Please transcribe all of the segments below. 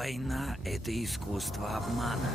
Война — это искусство обмана.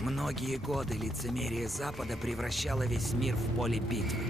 Многие годы лицемерие Запада превращало весь мир в поле битвы.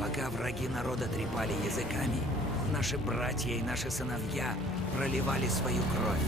Пока враги народа трепали языками, наши братья и наши сыновья проливали свою кровь.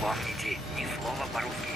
Помните, ни слова по-русски.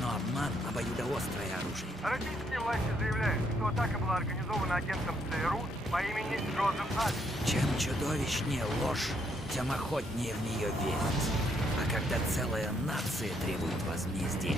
Но обман — обоюдоострое оружие. Российские власти заявляют, что атака была организована агентом ЦРУ по имени Джозеф Ад. Чем чудовищнее ложь, тем охотнее в нее верить. Когда целая нация требует возмездия,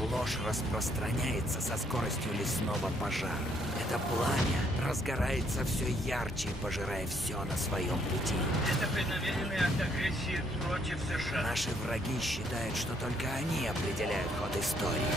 ложь распространяется со скоростью лесного пожара. Это пламя разгорается все ярче, пожирая все на своем пути. Это преднамеренный акт агрессии против США. Наши враги считают, что только они определяют ход истории.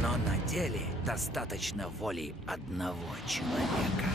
Но на деле достаточно воли одного человека.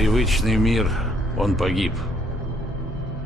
Привычный мир, он погиб.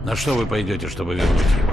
На что вы пойдете, чтобы вернуть его?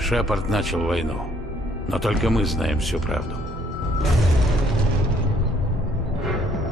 Шепард начал войну. Но только мы знаем всю правду.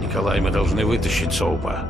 Николай, мы должны вытащить Соупа.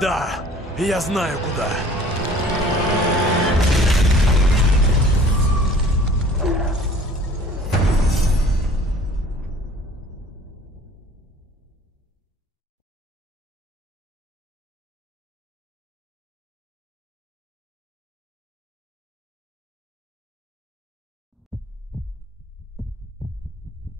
Да, я знаю куда.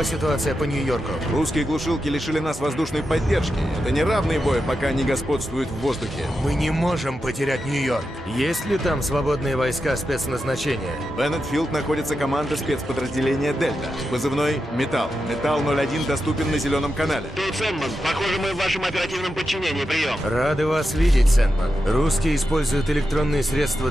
Какова ситуация по Нью-Йорку? Русские глушилки лишили нас воздушной поддержки. Это не равный бой, пока они господствуют в воздухе. Мы не можем потерять Нью-Йорк. Есть ли там свободные войска спецназначения? В Беннетфилд находится команда спецподразделения «Дельта». Позывной «Металл». «Металл-01» доступен на Зеленом канале. Тут Сэнман. Похоже, мы в вашем оперативном подчинении. Прием. Рады вас видеть, Сэндман. Русские используют электронные средства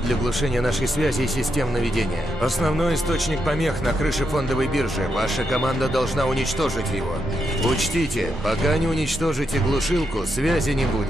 для глушения нашей связи и систем наведения. Основной источник помех на крыше фондовой биржи. Ваша команда должна уничтожить его. Учтите, пока не уничтожите глушилку, связи не будет.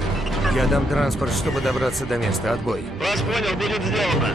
Я дам транспорт, чтобы добраться до места. Отбой. Вас понял, будет сделано.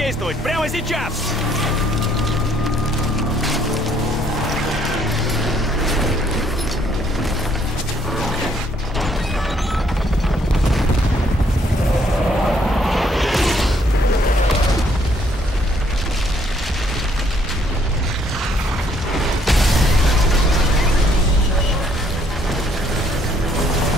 Действовать прямо сейчас!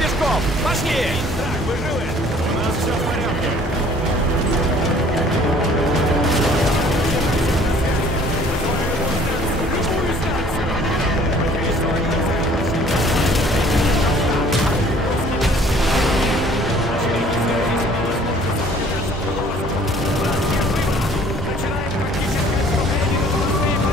пешком! Пошли! Так, вы живы? У нас все в порядке.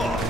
По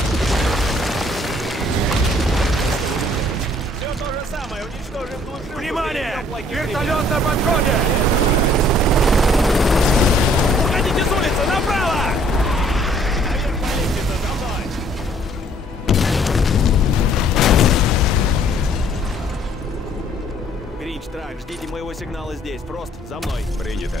Гринч, Трак, ждите моего сигнала здесь. Фрост, за мной. Принято.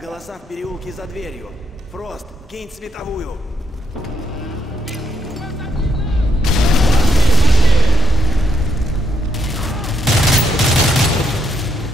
Голоса в переулке за дверью. Фрост, кинь световую.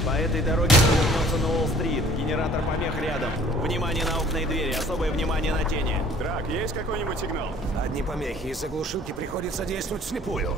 По этой дороге мы вернется на Уолл-стрит. Генератор помех рядом. Внимание на окна и двери. Особое внимание на тени. Драк, есть какой-нибудь сигнал? Одни помехи. Из-за глушилки приходится действовать вслепую.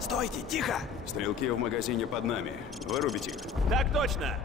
Стойте, тихо! Стрелки в магазине под нами. Вырубить их. Так точно!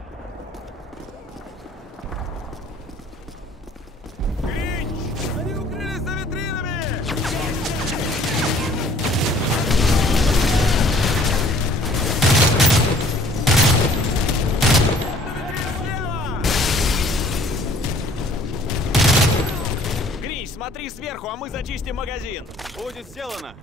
Смотри сверху, а мы зачистим магазин! Будет сделано.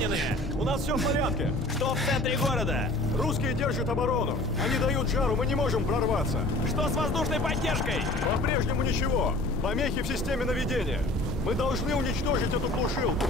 Раненые! У нас все в порядке! Что в центре города? Русские держат оборону. Они дают жару, мы не можем прорваться. Что с воздушной поддержкой? По-прежнему ничего. Помехи в системе наведения. Мы должны уничтожить эту глушилку.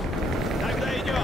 Тогда идем!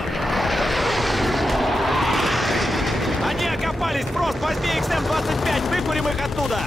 Они окопались! Просто возьми XM-25! Выкурим их оттуда!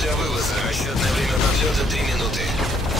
для вывоза. Расчетное время подлета 3 минуты.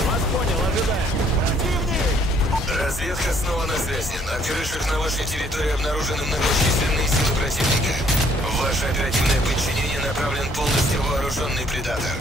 Вас понял, ожидаем. Противник! Разведка снова на связи. На крышах на вашей территории обнаружены многочисленные силы противника. Ваше оперативное подчинение направлен полностью вооруженный предатор.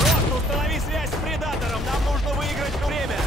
Просто установи связь с предатором. Нам нужно выиграть время.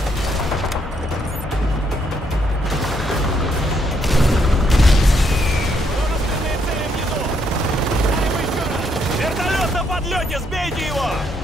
подлете, сбейте его!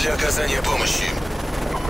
Для оказания помощи.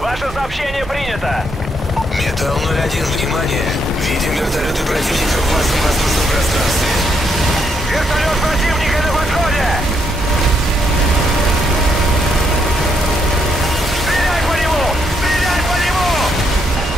Ваше сообщение принято. Металл-01, внимание! Видим вертолеты противника в вашем воздушном пространстве. Вертолет противника на подходе! Стреляй по нему! Стреляй по нему!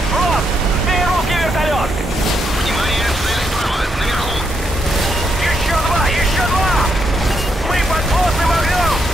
Фрост, сбей русский вертолет! Внимание, цель справа, наверху. Еще два! Еще два! Мы под плотным огнем!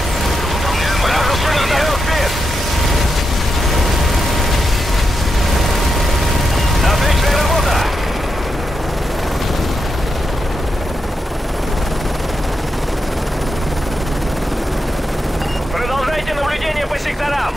Секторам!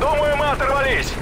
Думаю, мы оторвались!